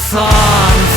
song.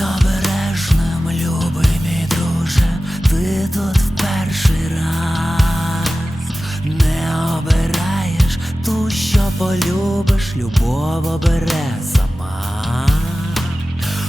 Обережним, любий мій друже, ти тут в перший раз не обираєш ту, що полюбиш, любов обере сама.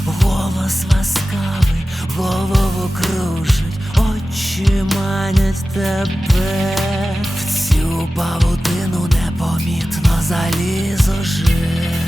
Голос ласкавий, голову кружить, очі манять тебе. В цю павутину непомітно заліз уже.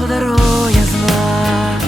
Подарує знак,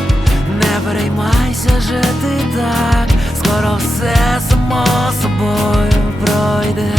не переймайся жити так, скоро все само собою пройде.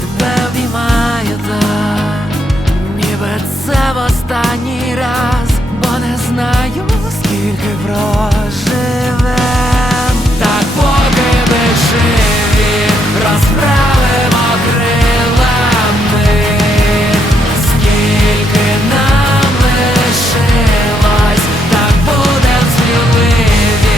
Тебе обіймаю так, ніби це в останній раз, бо не знаю, скільки проживем.